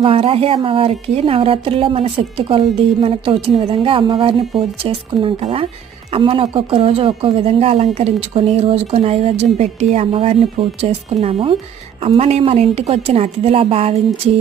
వారాహి అమ్మవారికి నవరాత్రుల్లో మన శక్తి కొలది మనకు తోచిన విధంగా అమ్మవారిని పూజ చేసుకున్నాం కదా. అమ్మను ఒక్కొక్క రోజు ఒక్కో విధంగా అలంకరించుకొని రోజుకు నైవేద్యం పెట్టి అమ్మవారిని పూజ చేసుకున్నాము. అమ్మని మన ఇంటికి వచ్చిన అతిథిలా భావించి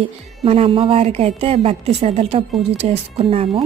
మన అమ్మవారికి అయితే భక్తి శ్రద్ధలతో పూజ చేసుకున్నాము.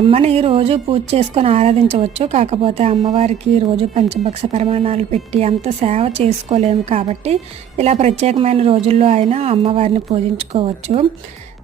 అమ్మని రోజు పూజ చేసుకొని ఆరాధించవచ్చు. కాకపోతే అమ్మవారికి రోజు పంచభక్ష పరిమాణాలు పెట్టి అంత సేవ చేసుకోలేము కాబట్టి ఇలా ప్రత్యేకమైన రోజుల్లో అయినా అమ్మవారిని పూజించుకోవచ్చు.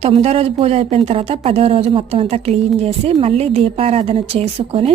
తొమ్మిదో రోజు పూజ అయిపోయిన తర్వాత పదో రోజు మొత్తం అంతా క్లీన్ చేసి మళ్ళీ దీపారాధన చేసుకొని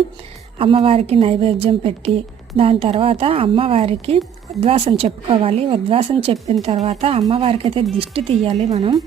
అమ్మవారికి నైవేద్యం పెట్టి దాని తర్వాత అమ్మవారికి ఉద్వాసం చెప్పుకోవాలి. ఉద్వాసం చెప్పిన తర్వాత అమ్మవారికి అయితే దిష్టి తీయాలి మనం.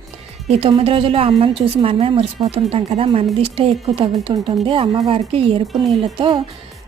ఈ తొమ్మిది రోజులు అమ్మని చూసి మనమే మురిసిపోతుంటాం కదా. మన దిష్టే ఎక్కువ తగులుతుంటుంది. అమ్మవారికి ఎరుపు నీళ్ళతో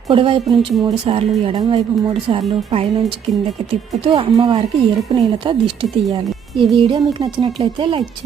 కుడివైపు నుంచి మూడు సార్లు ఎడమవైపు మూడు సార్లు పైనుంచి కిందకి తిప్పుతూ అమ్మవారికి ఎరుపు నీళ్ళతో దిష్టి తీయాలి. ఈ వీడియో మీకు నచ్చినట్లయితే లైక్ చేయండి.